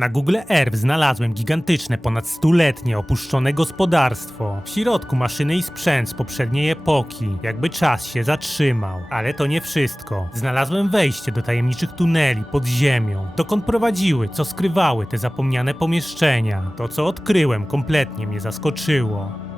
Na Google Earth znalazłem gigantyczne, ponad stuletnie opuszczone gospodarstwo. W środku maszyny i sprzęt z poprzedniej epoki, jakby czas się zatrzymał. Ale to nie wszystko. Znalazłem wejście do tajemniczych tuneli pod ziemią, dokąd prowadziły, co skrywały te zapomniane pomieszczenia. To, co odkryłem, kompletnie mnie zaskoczyło.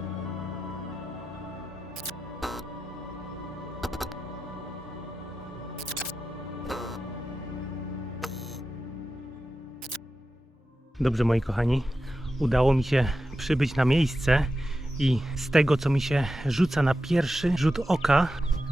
Dobrze, moi kochani, udało mi się przybyć na miejsce i z tego, co mi się rzuca na pierwszy rzut oka,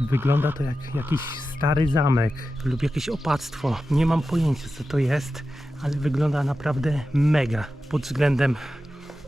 wygląda to jak jakiś stary zamek lub jakieś opactwo. Nie mam pojęcia, co to jest, ale wygląda naprawdę mega pod względem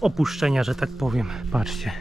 opuszczenia, że tak powiem. Patrzcie.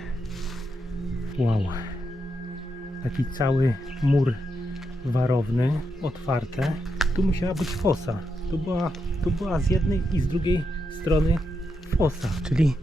Wow. Taki cały mur warowny, otwarte. Tu musiała być fosa. Tu była, tu była z jednej i z drugiej strony fosa, czyli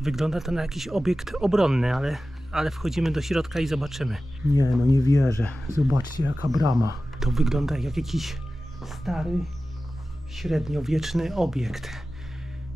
wygląda to na jakiś obiekt obronny, ale, ale wchodzimy do środka i zobaczymy. Nie, no nie wierzę. Zobaczcie jaka brama. To wygląda jak jakiś stary, średniowieczny obiekt.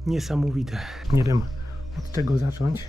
Niesamowite. Nie wiem od czego zacząć.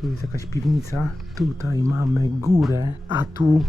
Tu jest jakaś piwnica. Tutaj mamy górę, a tu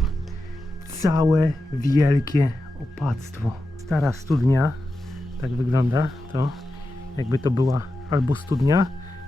całe wielkie opactwo. Stara studnia, tak wygląda to, jakby to była albo studnia,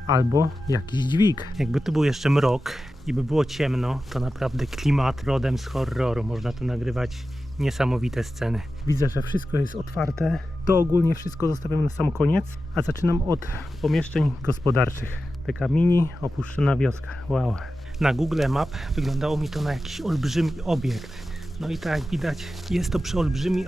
albo jakiś dźwig. Jakby tu był jeszcze mrok i by było ciemno, to naprawdę klimat rodem z horroru. Można tu nagrywać niesamowite sceny. Widzę, że wszystko jest otwarte. To ogólnie wszystko zostawiam na sam koniec, a zaczynam od pomieszczeń gospodarczych. Taka mini opuszczona wioska. Wow. Na Google Map wyglądało mi to na jakiś olbrzymi obiekt. No i tak jak widać, jest to przeolbrzymi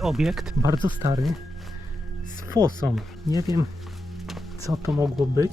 obiekt, bardzo stary, z fosą. Nie wiem, co to mogło być,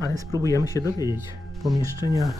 ale spróbujemy się dowiedzieć. Pomieszczenia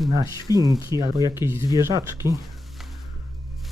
na świnki albo jakieś zwierzaczki,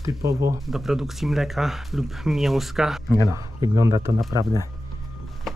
typowo do produkcji mleka lub mięska. Nie no, wygląda to naprawdę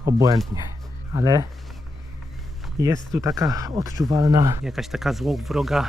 obłędnie, ale jest tu taka odczuwalna, jakaś taka złowroga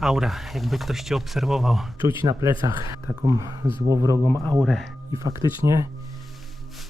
aura, jakby ktoś cię obserwował. Czuć na plecach taką złowrogą aurę. I faktycznie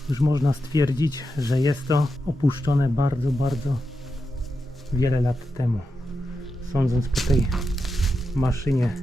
już można stwierdzić, że jest to opuszczone bardzo, bardzo wiele lat temu. Sądząc po tej maszynie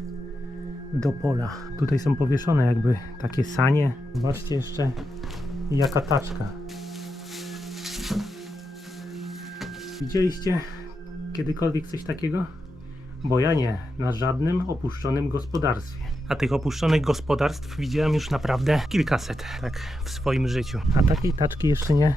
do pola. Tutaj są powieszone jakby takie sanie. Zobaczcie jeszcze jaka taczka. Widzieliście kiedykolwiek coś takiego? Bo ja nie, na żadnym opuszczonym gospodarstwie. A tych opuszczonych gospodarstw widziałem już naprawdę kilkaset, tak w swoim życiu. A takiej taczki jeszcze nie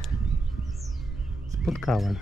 spotkałem.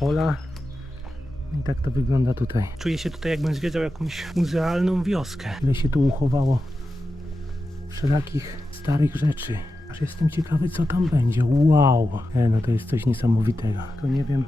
Pola i tak to wygląda tutaj. Czuję się tutaj jakbym zwiedzał jakąś muzealną wioskę. Ile się tu uchowało wszelakich starych rzeczy. Aż jestem ciekawy co tam będzie. Wow! E, no to jest coś niesamowitego. Tylko nie wiem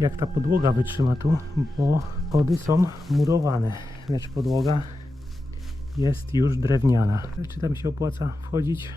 jak ta podłoga wytrzyma tu, bo schody są murowane, lecz podłoga jest już drewniana. Czy tam się opłaca wchodzić?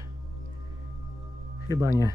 Chyba nie.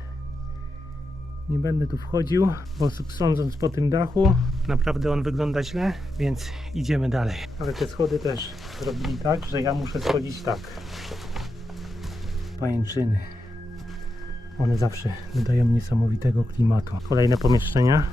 Nie będę tu wchodził, bo sądząc po tym dachu, naprawdę on wygląda źle, więc idziemy dalej. Ale te schody też robili tak, że ja muszę schodzić tak. Pajęczyny. One zawsze dodają niesamowitego klimatu. Kolejne pomieszczenia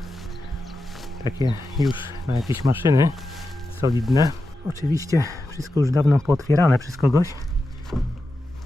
takie już na jakieś maszyny solidne. Oczywiście wszystko już dawno pootwierane przez kogoś.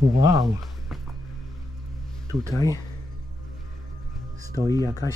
Wow! Tutaj stoi jakaś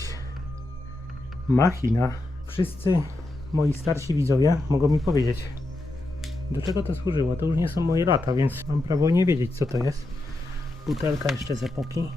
machina. Wszyscy moi starsi widzowie mogą mi powiedzieć, do czego to służyło. To już nie są moje lata, więc mam prawo nie wiedzieć, co to jest. Butelka jeszcze z epoki.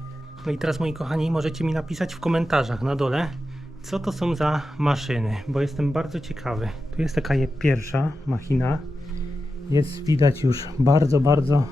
No i teraz, moi kochani, możecie mi napisać w komentarzach na dole, co to są za maszyny, bo jestem bardzo ciekawy. Tu jest taka pierwsza machina. Jest widać już bardzo, bardzo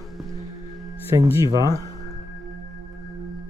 sędziwa.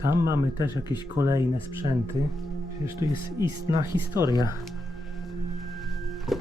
Tam mamy też jakieś kolejne sprzęty. Przecież tu jest istna historia.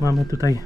Mamy tutaj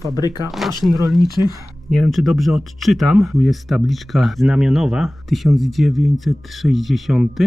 fabryka maszyn rolniczych. Nie wiem, czy dobrze odczytam. Tu jest tabliczka znamionowa 1960.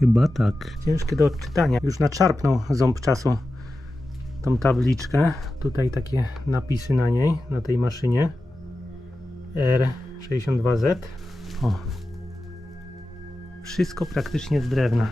Chyba tak. Ciężkie do odczytania. Już naczarpnął ząb czasu tą tabliczkę. Tutaj takie napisy na niej, na tej maszynie. R62Z. O. Wszystko praktycznie z drewna.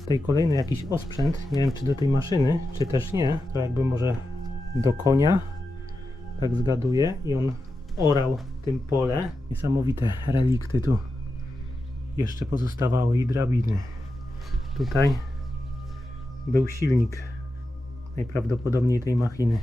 Tutaj kolejny jakiś osprzęt, nie wiem czy do tej maszyny, czy też nie. To jakby może do konia, tak zgaduję. I on orał tym pole. Niesamowite relikty tu jeszcze pozostawały i drabiny. Tutaj był silnik najprawdopodobniej tej machiny.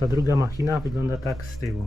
Ta druga machina wygląda tak z tyłu.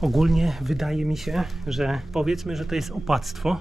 Ogólnie wydaje mi się, że powiedzmy, że to jest opactwo,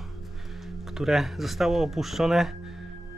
które zostało opuszczone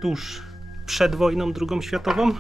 tuż przed wojną II światową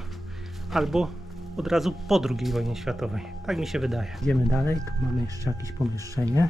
albo od razu po II wojnie światowej. Tak mi się wydaje. Idziemy dalej. Tu mamy jeszcze jakieś pomieszczenie.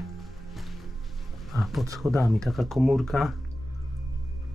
A pod schodami taka komórka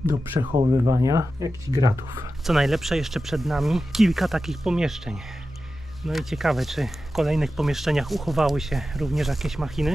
do przechowywania jakichś gratów. Co najlepsze, jeszcze przed nami kilka takich pomieszczeń. No i ciekawe, czy w kolejnych pomieszczeniach uchowały się również jakieś machiny.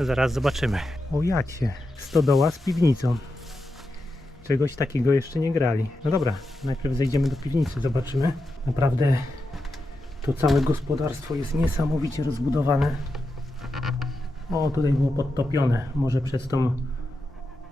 Zaraz zobaczymy. O jacie, stodoła z piwnicą. Czegoś takiego jeszcze nie grali. No dobra, najpierw zejdziemy do piwnicy, zobaczymy. Naprawdę to całe gospodarstwo jest niesamowicie rozbudowane. O, tutaj było podtopione. Może przez tą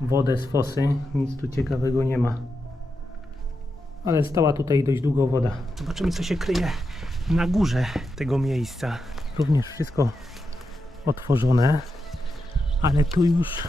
wodę z fosy nic tu ciekawego nie ma. Ale stała tutaj dość długo woda. Zobaczymy, co się kryje na górze tego miejsca. Również wszystko otworzone, ale tu już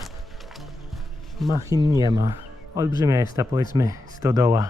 machin nie ma. Olbrzymia jest ta, powiedzmy, stodoła.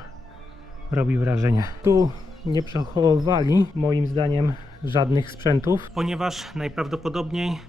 Robi wrażenie. Tu nie przechowywali, moim zdaniem, żadnych sprzętów, ponieważ najprawdopodobniej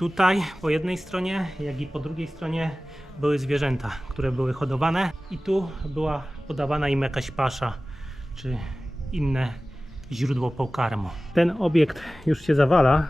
tutaj po jednej stronie, jak i po drugiej stronie były zwierzęta, które były hodowane i tu była podawana im jakaś pasza czy inne źródło pokarmu. Ten obiekt już się zawala.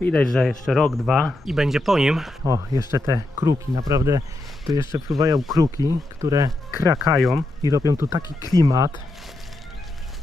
Widać, że jeszcze rok, dwa i będzie po nim. O, jeszcze te kruki, naprawdę tu jeszcze fruwają kruki, które krakają i robią tu taki klimat,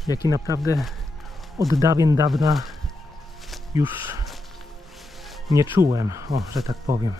jaki naprawdę od dawien dawna już nie czułem, o, że tak powiem.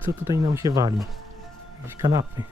Co tutaj nam się wali? Jakieś kanapy.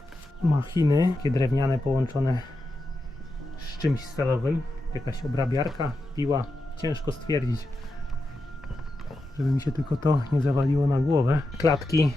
Machiny, takie drewniane połączone z czymś stalowym. Jakaś obrabiarka, piła. Ciężko stwierdzić. Żeby mi się tylko to nie zawaliło na głowę. Klatki.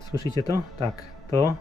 Słyszycie to? Tak, to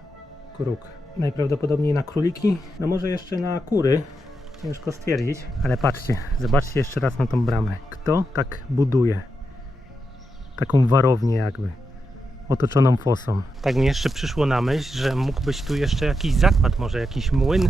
kruk. Najprawdopodobniej na króliki, no może jeszcze na kury. Ciężko stwierdzić. Ale patrzcie, zobaczcie jeszcze raz na tą bramę. Kto tak buduje? Taką warownię jakby otoczoną fosą. Tak mi jeszcze przyszło na myśl, że mógł być tu jeszcze jakiś zakład, może jakiś młyn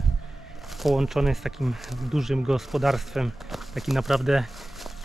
połączony z takim dużym gospodarstwem, taki naprawdę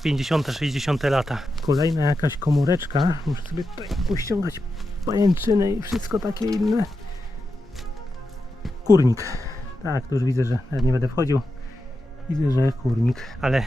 50-60 lata. Kolejna jakaś komóreczka, muszę sobie tutaj pościągać pajęczyny i wszystko takie inne. Kurnik. Tak, tu już widzę, że nie będę wchodził. Widzę, że kurnik, ale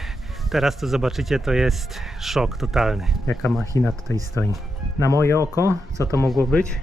teraz to zobaczycie, to jest szok totalny. Jaka machina tutaj stoi. Na moje oko, co to mogło być?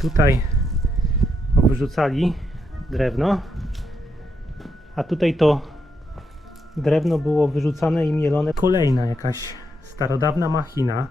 Tutaj wyrzucali drewno, a tutaj to drewno było wyrzucane i mielone. Kolejna jakaś starodawna machina,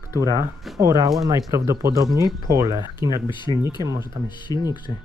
która orała najprawdopodobniej pole. Takim jakby silnikiem, może tam jest silnik, czy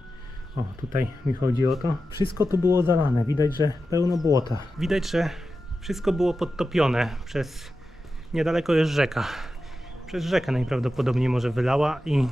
o, tutaj mi chodzi o to. Wszystko tu było zalane. Widać, że pełno błota. Widać, że wszystko było podtopione przez. Niedaleko jest rzeka. Przez rzekę najprawdopodobniej może wylała i.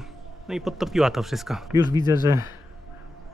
No i podtopiła to wszystko. Już widzę, że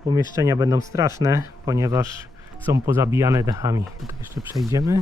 pomieszczenia będą straszne, ponieważ są pozabijane dachami. Tutaj jeszcze przejdziemy.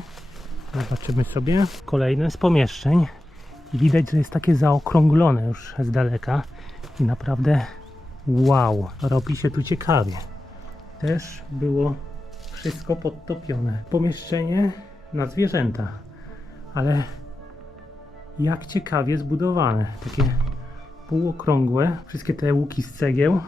Zobaczymy sobie. Kolejne z pomieszczeń. I widać, że jest takie zaokrąglone już z daleka. I naprawdę Wow, robi się tu ciekawie. Też było wszystko podtopione. Pomieszczenie na zwierzęta, ale jak ciekawie zbudowane. Takie półokrągłe, wszystkie te łuki z cegieł.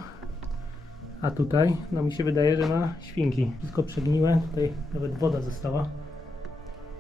A tutaj, no mi się wydaje, że na świnki. Wszystko przegniłe, tutaj nawet woda została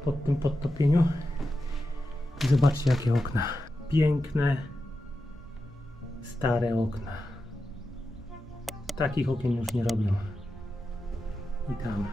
pod tym podtopieniu. Zobaczcie jakie okna. Piękne, stare okna. Takich okien już nie robią. I tam.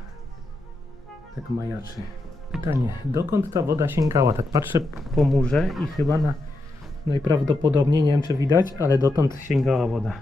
Tak majaczy. Pytanie, dokąd ta woda sięgała? Tak patrzę po murze i chyba na najprawdopodobniej, nie wiem czy widać, ale dotąd sięgała woda.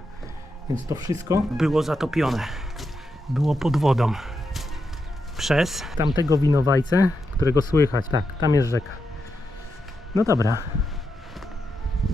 Więc to wszystko było zatopione. Było pod wodą. przez tamtego winowajcę, którego słychać. Tak, tam jest rzeka. No dobra.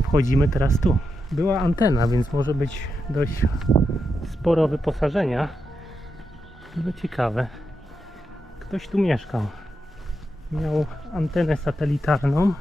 Wchodzimy teraz tu. Była antena, więc może być dość sporo wyposażenia. No ciekawe. Ktoś tu mieszkał. Miał antenę satelitarną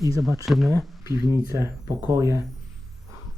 i zobaczymy piwnice, pokoje.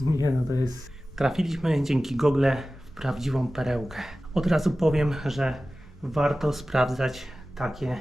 Nie no, to jest. Trafiliśmy dzięki Google w prawdziwą perełkę. Od razu powiem, że warto sprawdzać takie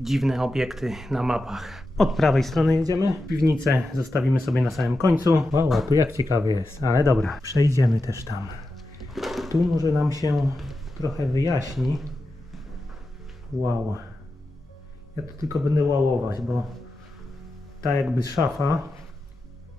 dziwne obiekty na mapach. Od prawej strony jedziemy. Piwnicę zostawimy sobie na samym końcu. Wow, tu jak ciekawy jest, ale dobra. Przejdziemy też tam. Tu może nam się trochę wyjaśni. Wow. Ja tu tylko będę łałować, bo ta jakby szafa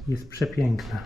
jest przepiękna.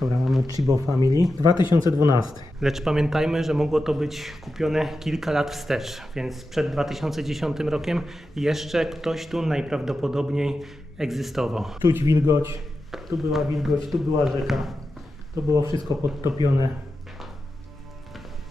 Dobra, mamy Chibo Family 2012. Lecz pamiętajmy, że mogło to być kupione kilka lat wstecz, więc przed 2010 rokiem jeszcze ktoś tu najprawdopodobniej egzystował. Czuć wilgoć, tu była wilgoć, tu była rzeka. To było wszystko podtopione.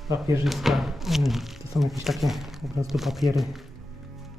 Papierzyska. Mm, To są jakieś takie po prostu papiery.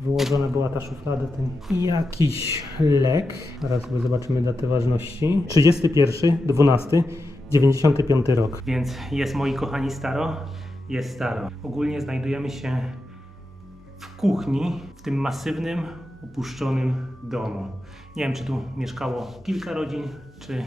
Wyłożona była ta szuflada. Ten. Jakiś lek. Zaraz sobie zobaczymy datę ważności. 31, 12, 95 rok. Więc jest moi kochani staro. Jest staro. Ogólnie znajdujemy się w kuchni, w tym masywnym, opuszczonym domu. Nie wiem, czy tu mieszkało kilka rodzin, czy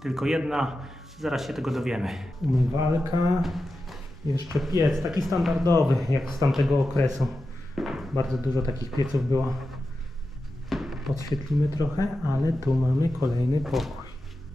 tylko jedna. Zaraz się tego dowiemy. Umywalka. Jeszcze piec, taki standardowy, jak z tamtego okresu. Bardzo dużo takich pieców było. Podświetlimy trochę, ale tu mamy kolejny pokój.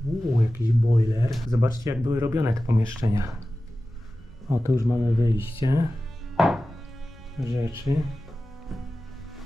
Uuu, jakiś boiler. Zobaczcie, jak były robione te pomieszczenia. O, tu już mamy wyjście. Rzeczy.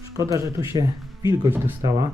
Szkoda, że tu się wilgoć dostała.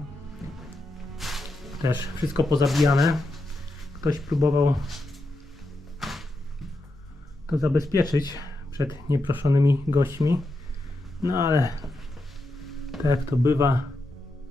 Też wszystko pozabijane. Ktoś próbował to zabezpieczyć przed nieproszonymi gośćmi. No ale tak jak to bywa,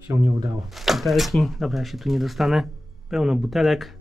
się nie udało. Butelki, dobra, ja się tu nie dostanę. Pełno butelek,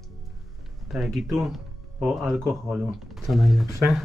tak jak i tu, po alkoholu. Co najlepsze.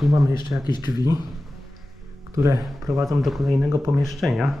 Tu mamy jeszcze jakieś drzwi, które prowadzą do kolejnego pomieszczenia.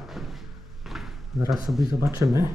Zaraz sobie zobaczymy.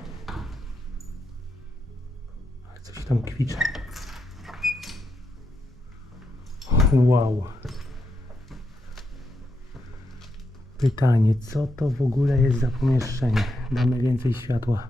Coś tam kwicze. Wow. Pytanie, co to w ogóle jest za pomieszczenie? Damy więcej światła.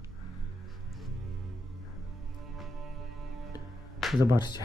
Zobaczcie.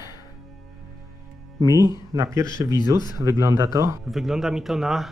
Mi na pierwszy wizus wygląda to. Wygląda mi to na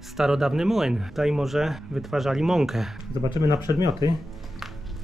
starodawny młyn. Tutaj może wytwarzali mąkę. Zobaczymy na przedmioty,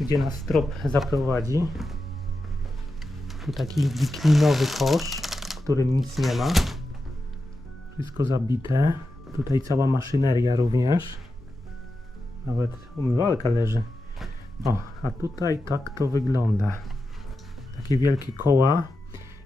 gdzie nas trop zaprowadzi. Tu taki wiklinowy kosz, w którym nic nie ma. Wszystko zabite. Tutaj cała maszyneria również. Nawet umywalka leży. O, a tutaj tak to wygląda. Takie wielkie koła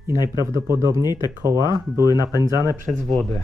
i najprawdopodobniej te koła były napędzane przez wodę.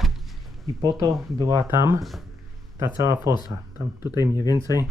I po to była tam ta cała fosa. Tam tutaj mniej więcej.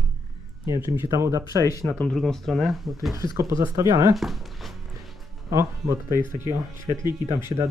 Nie wiem, czy mi się tam uda przejść na tą drugą stronę, bo to jest wszystko pozastawiane. O, bo tutaj jest taki o, świetlik i tam się da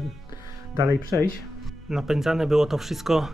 dalej przejść. Napędzane było to wszystko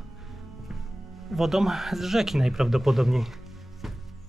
wodą z rzeki najprawdopodobniej.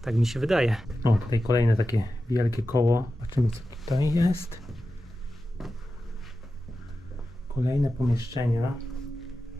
Tak mi się wydaje. O, tutaj kolejne takie wielkie koło. Zobaczymy co tutaj jest. Kolejne pomieszczenia.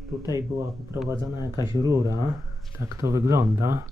Tutaj była poprowadzona jakaś rura. Tak to wygląda.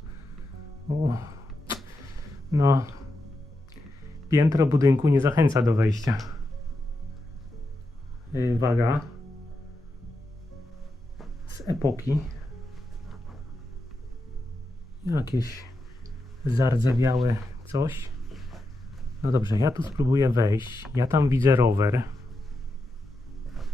O. No. Piętro budynku nie zachęca do wejścia. Yy, waga. Z epoki. Jakieś zardzewiałe coś. No dobrze, ja tu spróbuję wejść. Ja tam widzę rower.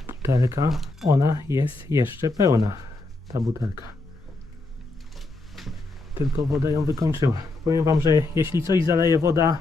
Butelka. Ona jest jeszcze pełna. Ta butelka. Tylko woda ją wykończyła. Powiem wam, że jeśli coś zaleje woda,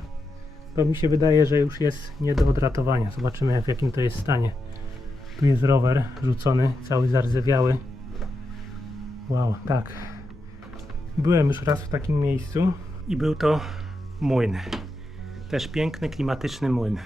to mi się wydaje, że już jest nie do odratowania. Zobaczymy w jakim to jest stanie. Tu jest rower rzucony, cały zardzewiały. Wow, tak. Byłem już raz w takim miejscu i był to młyn. Też piękny, klimatyczny młyn.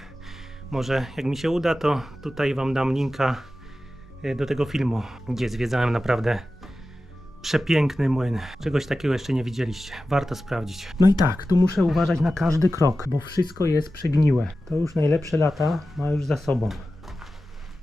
Może jak mi się uda, to tutaj Wam dam linka e, do tego filmu, gdzie zwiedzałem naprawdę przepiękny młyn. Czegoś takiego jeszcze nie widzieliście. Warto sprawdzić. No i tak, tu muszę uważać na każdy krok, bo wszystko jest przegniłe. To już najlepsze lata ma już za sobą.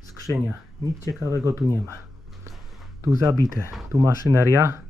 Skrzynia. Nic ciekawego tu nie ma. Tu zabite. Tu maszyneria.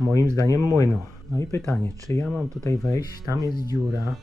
Moim zdaniem młynu. No i pytanie, czy ja mam tutaj wejść? Tam jest dziura.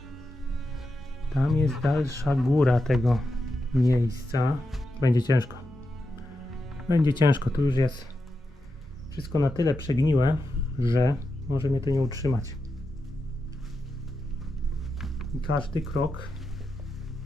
Tam jest dalsza góra tego miejsca. Będzie ciężko. Będzie ciężko. Tu już jest wszystko na tyle przegniłe, że może mnie to nie utrzymać. I każdy krok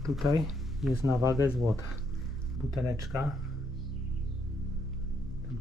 tutaj jest na wagę złota. Buteleczka.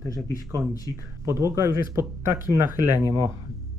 Też jakiś kącik. Podłoga już jest pod takim nachyleniem. O,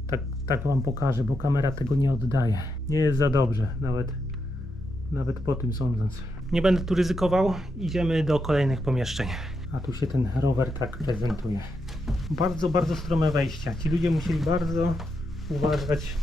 tak, tak Wam pokażę, bo kamera tego nie oddaje. Nie jest za dobrze, nawet, nawet po tym sądząc. Nie będę tu ryzykował. Idziemy do kolejnych pomieszczeń. A tu się ten rower tak prezentuje. Bardzo, bardzo strome wejścia. Ci ludzie musieli bardzo uważać,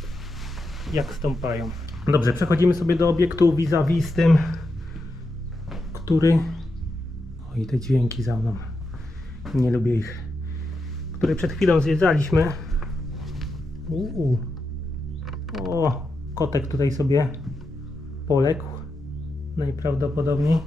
jak stąpają. Dobrze, przechodzimy sobie do obiektu vis-a-vis z tym, który... Oj, te dźwięki za mną. Nie lubię ich. Który przed chwilą zwiedzaliśmy. Uuu. O, kotek tutaj sobie poległ. Najprawdopodobniej.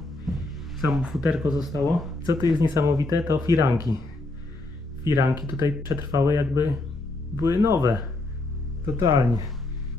Samo futerko zostało. Co tu jest niesamowite, to firanki. Firanki tutaj przetrwały jakby były nowe. Totalnie.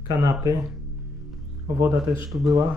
Kanapy. Woda też tu była.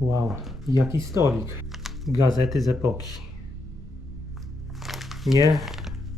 Wow. Jaki stolik. Gazety z epoki. Nie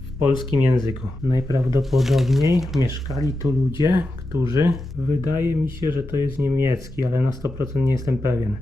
w polskim języku. Najprawdopodobniej mieszkali tu ludzie, którzy wydaje mi się, że to jest niemiecki, ale na 100% nie jestem pewien.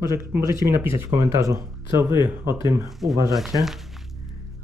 Może, możecie mi napisać w komentarzu, co wy o tym uważacie,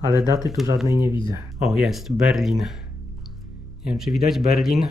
ale daty tu żadnej nie widzę. O, jest Berlin. Nie wiem, czy widać Berlin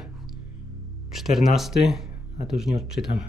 14, a to już nie odczytam.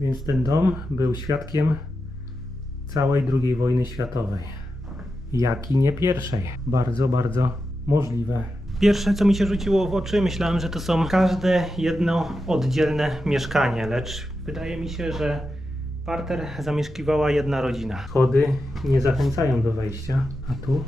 Więc ten dom był świadkiem całej II wojny światowej. Jak i nie pierwszej. Bardzo, bardzo możliwe. Pierwsze, co mi się rzuciło w oczy, myślałem, że to są każde jedno oddzielne mieszkanie, lecz wydaje mi się, że parter zamieszkiwała jedna rodzina. Schody nie zachęcają do wejścia, a tu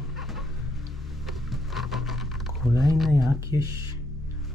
kolejne jakieś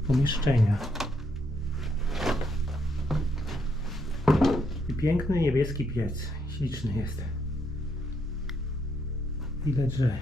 pomieszczenia. I piękny niebieski piec. Śliczny jest. Widać, że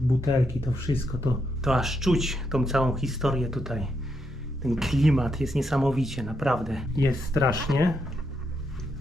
butelki, to wszystko, to, to aż czuć tą całą historię tutaj. Ten klimat jest niesamowicie, naprawdę. Jest strasznie,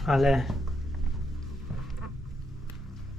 ale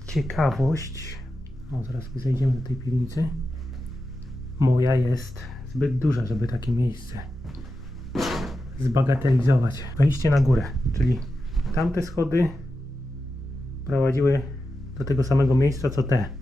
ciekawość. O, zaraz zejdziemy do tej piwnicy. Moja jest zbyt duża, żeby takie miejsce zbagatelizować. Wejście na górę, czyli tamte schody prowadziły do tego samego miejsca co te,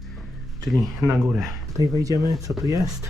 czyli na górę. Tutaj wejdziemy, co tu jest?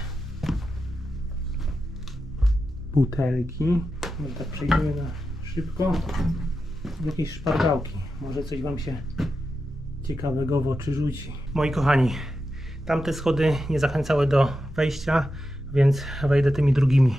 Butelki. Może tak przejdziemy na szybko. Jakieś szpargałki. Może coś Wam się ciekawego w oczy rzuci. Moi kochani, tamte schody nie zachęcały do wejścia, więc wejdę tymi drugimi.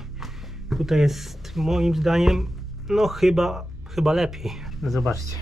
Tutaj jest moim zdaniem, no chyba, chyba lepiej. No zobaczcie.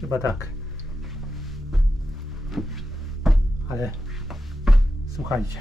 Chyba tak. Ale słuchajcie.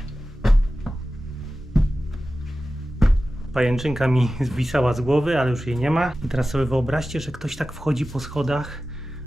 Pajęczynka mi zwisała z głowy, ale już jej nie ma. I teraz sobie wyobraźcie, że ktoś tak wchodzi po schodach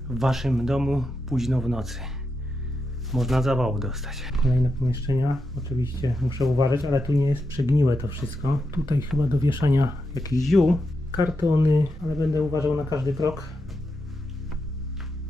w waszym domu późno w nocy. Można zawału dostać. Kolejne pomieszczenia. Oczywiście muszę uważać, ale tu nie jest przegniłe to wszystko. Tutaj chyba do wieszania jakichś ziół, kartony, ale będę uważał na każdy krok.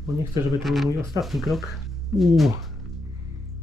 Bo nie chcę, żeby to był mój ostatni krok. Uuu,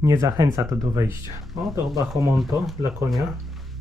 nie zachęca to do wejścia. O, to chyba homonto dla konia.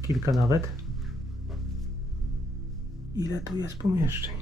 Kilka nawet. Ile tu jest pomieszczeń?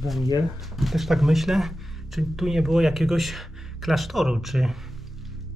Węgiel. Też tak myślę, czy tu nie było jakiegoś klasztoru, czy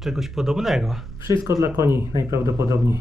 czegoś podobnego. Wszystko dla koni najprawdopodobniej.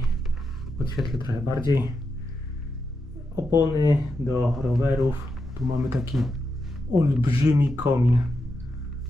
Podświetlę trochę bardziej. Opony do rowerów. Tu mamy taki olbrzymi komin.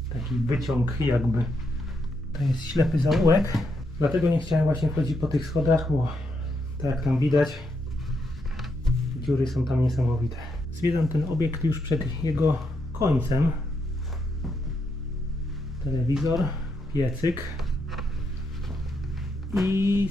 Taki wyciąg jakby. To jest ślepy zaułek. Dlatego nie chciałem właśnie wchodzić po tych schodach, bo tak jak tam widać, dziury są tam niesamowite. Zwiedzam ten obiekt już przed jego końcem. Telewizor, piecyk. I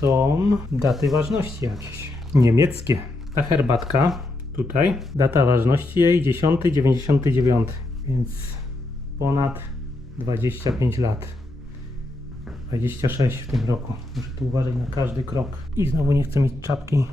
są daty ważności jakieś. Niemieckie. Ta herbatka tutaj, data ważności jej 10,99, więc ponad 25 lat. 26 w tym roku. Muszę tu uważać na każdy krok. I znowu nie chcę mieć czapki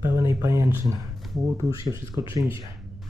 pełnej pajęczyn. U, tu już się wszystko trzęsie.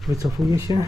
Wycofuje się.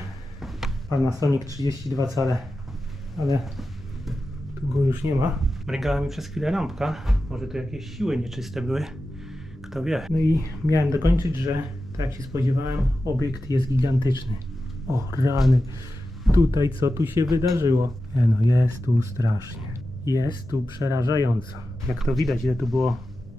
Panasonic 32 cale, ale tu go już nie ma. Mrygała mi przez chwilę lampka. Może to jakieś siły nieczyste były. Kto wie. No i miałem dokończyć, że tak jak się spodziewałem, obiekt jest gigantyczny. O rany. Tutaj co tu się wydarzyło? Nie no, jest tu strasznie. Jest tu przerażająco. Jak to widać, ile tu było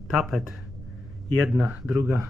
tapet. Jedna, druga.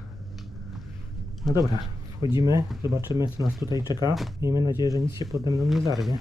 No dobra, wchodzimy, zobaczymy co nas tutaj czeka. Miejmy nadzieję, że nic się pode mną nie zarwie.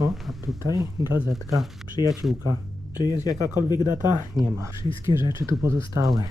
O, a tutaj gazetka, przyjaciółka. Czy jest jakakolwiek data? Nie ma. Wszystkie rzeczy tu pozostały.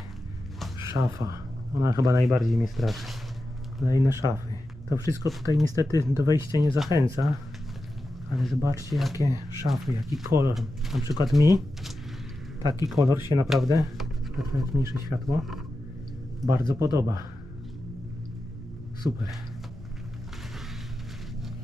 Szafa. Ona chyba najbardziej mnie straszy. Kolejne szafy. To wszystko tutaj niestety do wejścia nie zachęca. Ale zobaczcie jakie szafy, jaki kolor. Na przykład mi taki kolor się naprawdę, trochę mniejsze światło, bardzo podoba. Super.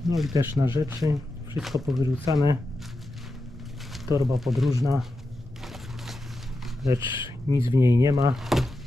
No i też na rzeczy, wszystko powyrzucane. Torba podróżna, lecz nic w niej nie ma.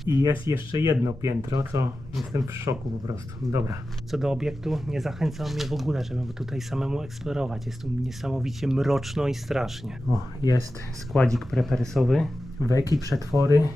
I jest jeszcze jedno piętro, co jestem w szoku po prostu. Dobra. Co do obiektu, nie zachęca mnie w ogóle, żeby tutaj samemu eksplorować. Jest tu niesamowicie mroczno i strasznie. O, jest składzik prepersowy. Weki, przetwory,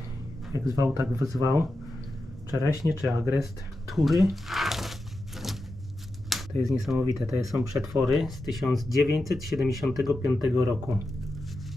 jak zwał, tak zwał. Czereśnie czy agrest. Tury. To jest niesamowite. To są przetwory z 1975 roku.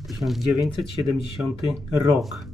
1970 rok.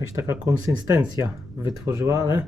Jakaś taka konsystencja wytworzyła, ale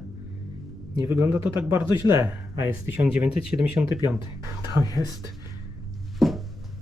nie wygląda to tak bardzo źle. A jest 1975. To jest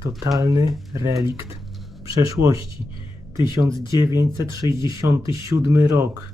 totalny relikt przeszłości. 1967 rok.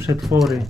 Przetwory.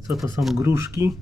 Co to są gruszki?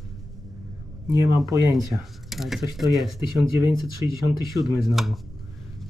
Nie mam pojęcia, ale coś to jest. 1967 znowu.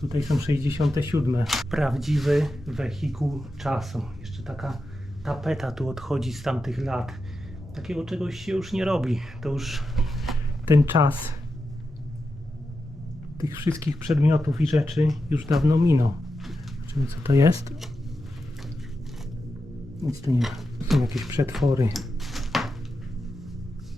Tutaj są 67. Prawdziwy wehikuł czasu. Jeszcze taka tapeta tu odchodzi z tamtych lat. Takiego czegoś się już nie robi. To już ten czas tych wszystkich przedmiotów i rzeczy już dawno minął. Zobaczymy co to jest. Nic tu nie ma. Są jakieś przetwory.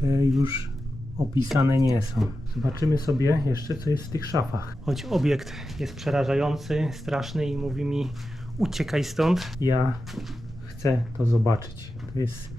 Te już opisane nie są. Zobaczymy sobie jeszcze co jest w tych szafach. Choć obiekt jest przerażający, straszny i mówi mi uciekaj stąd, ja chcę to zobaczyć. To jest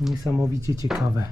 niesamowicie ciekawe.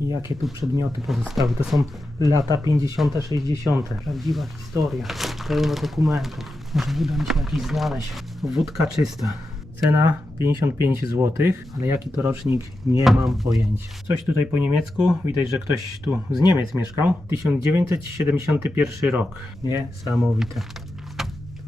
Jakie tu przedmioty pozostały? To są lata 50., 60. Prawdziwa historia. Pełno dokumentów. Może uda mi się jakiś znaleźć. Wódka czysta. Cena 55 zł, ale jaki to rocznik nie mam pojęcia. Coś tutaj po niemiecku, widać, że ktoś tu z Niemiec mieszkał. 1971 rok. Niesamowite.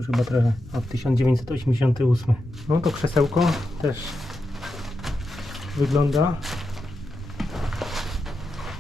Już chyba trochę od 1988. No to krzesełko też wygląda.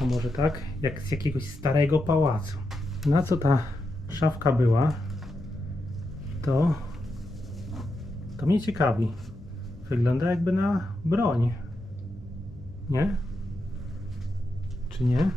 A może tak? Jak z jakiegoś starego pałacu. Na co ta szafka była? To to mnie ciekawi. Wygląda jakby na broń. Nie? Czy nie?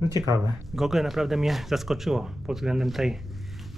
No ciekawe. Google naprawdę mnie zaskoczyło pod względem tej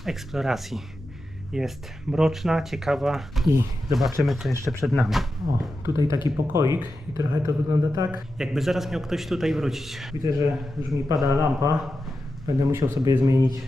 eksploracji. Jest mroczna, ciekawa i zobaczymy co jeszcze przed nami. O, tutaj taki pokoik i trochę to wygląda tak, jakby zaraz miał ktoś tutaj wrócić. Widzę, że już mi pada lampa. Będę musiał sobie zmienić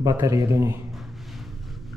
baterię do niej.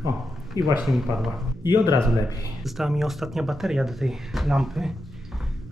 O, i właśnie mi padła. I od razu lepiej. Została mi ostatnia bateria do tej lampy,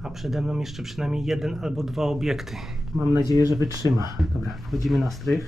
a przede mną jeszcze przynajmniej jeden albo dwa obiekty. Mam nadzieję, że wytrzyma. Dobra, wchodzimy na strych.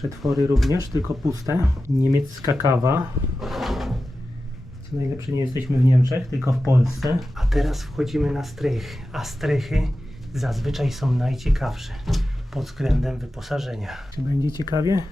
Przetwory również, tylko puste. Niemiecka kawa. Co najlepsze, nie jesteśmy w Niemczech, tylko w Polsce. A teraz wchodzimy na strych. A strychy zazwyczaj są najciekawsze pod względem wyposażenia. Czy będzie ciekawie?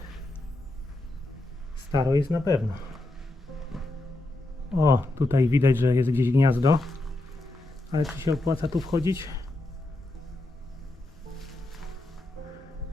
Staro jest na pewno. O, tutaj widać, że jest gdzieś gniazdo. Ale czy się opłaca tu wchodzić?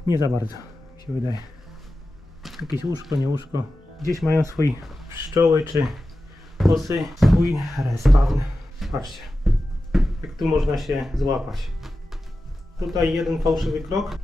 Nie za bardzo. Mi się wydaje. Jakieś łóżko, nie łóżko. Gdzieś mają swój pszczoły czy osy swój respawn. Patrzcie, jak tu można się złapać. Tutaj jeden fałszywy krok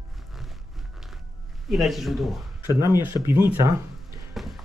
i lecisz w dół. Przed nami jeszcze piwnica.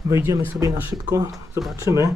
Wejdziemy sobie na szybko, zobaczymy.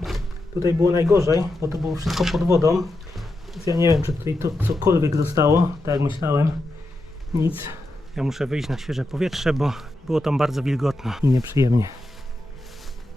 Tutaj było najgorzej, bo to było wszystko pod wodą. Więc ja nie wiem, czy tutaj to cokolwiek zostało, tak jak myślałem. Nic. Ja muszę wyjść na świeże powietrze, bo było tam bardzo wilgotno i nieprzyjemnie.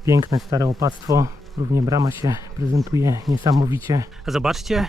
Piękne stare opactwo. Równie brama się prezentuje niesamowicie. A zobaczcie,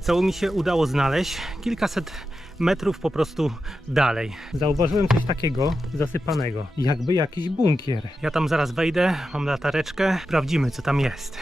co mi się udało znaleźć. Kilkaset metrów po prostu dalej. Zauważyłem coś takiego zasypanego, jakby jakiś bunkier. Ja tam zaraz wejdę, mam latareczkę, sprawdzimy co tam jest.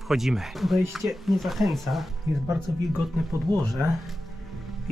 Wchodzimy. Wejście nie zachęca, jest bardzo wilgotne podłoże.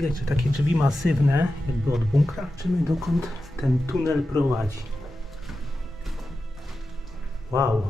Widać, że takie drzwi masywne, jakby od bunkra. Zobaczymy dokąd ten tunel prowadzi. Wow.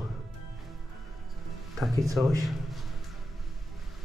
Takie coś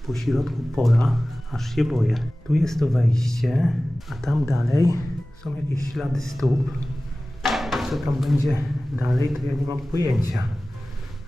po środku pola, aż się boję. Tu jest to wejście, a tam dalej są jakieś ślady stóp. Co tam będzie dalej, to ja nie mam pojęcia.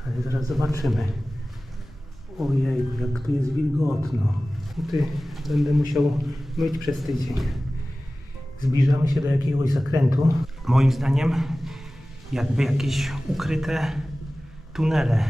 Ale zaraz zobaczymy. Ojej, jak tu jest wilgotno. Buty będę musiał myć przez tydzień. Zbliżamy się do jakiegoś zakrętu. Moim zdaniem jakby jakieś ukryte tunele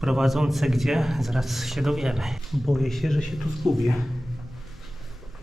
prowadzące gdzie? Zaraz się dowiemy. Boję się, że się tu zgubię.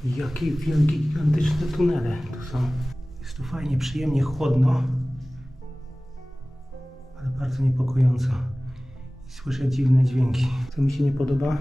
Jakie wielkie, gigantyczne tunele tu są. Jest tu fajnie, przyjemnie, chłodno, ale bardzo niepokojąco. Słyszę dziwne dźwięki. Co mi się nie podoba,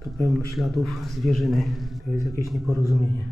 to pełno śladów zwierzyny. To jest jakieś nieporozumienie.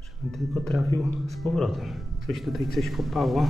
Żebym tylko trafił z powrotem. Coś tutaj coś kopało.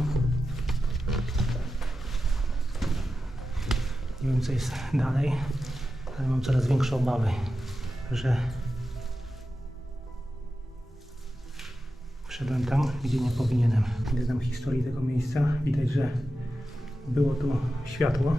Nie wiem co jest dalej, ale mam coraz większe obawy, że wszedłem tam, gdzie nie powinienem. Gdy znam historię tego miejsca, widać, że było tu światło.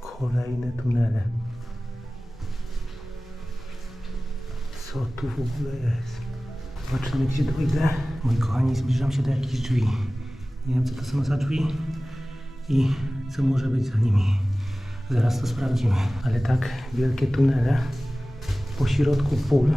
Kolejne tunele. Co tu w ogóle jest? Zobaczymy, gdzie dojdę. Moi kochani, zbliżam się do jakichś drzwi. Nie wiem, co to są za drzwi i co może być za nimi. Zaraz to sprawdzimy. Ale tak wielkie tunele po środku pól.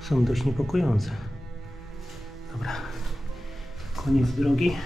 Są dość niepokojące. Dobra. Koniec drogi.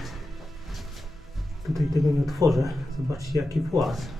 Tutaj tego nie otworzę. Zobaczcie jaki włas.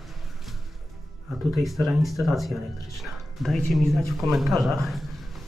A tutaj stara instalacja elektryczna. Dajcie mi znać w komentarzach,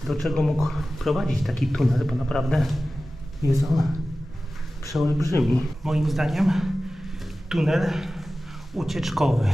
do czego mógł prowadzić taki tunel, bo naprawdę jest on przeolbrzymi. Moim zdaniem tunel ucieczkowy.